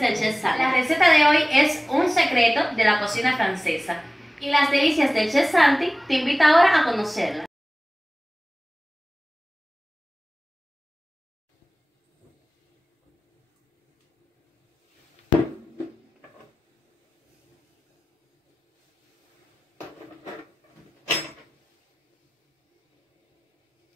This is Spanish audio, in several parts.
del chef. La receta de hoy es un secreto de la cocina francesa. Y las delicias del chef Santi te invita ahora a conocerla.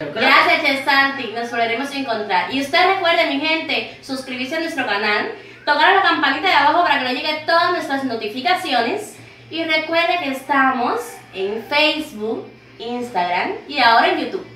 Gracias, Chef Santi. Nos volveremos a encontrar. Y usted recuerde, mi gente, suscribirse a nuestro canal, tocar la campanita de abajo para que le lleguen todas nuestras notificaciones. Y recuerde que estamos en Facebook, Instagram y ahora en YouTube.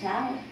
Chao.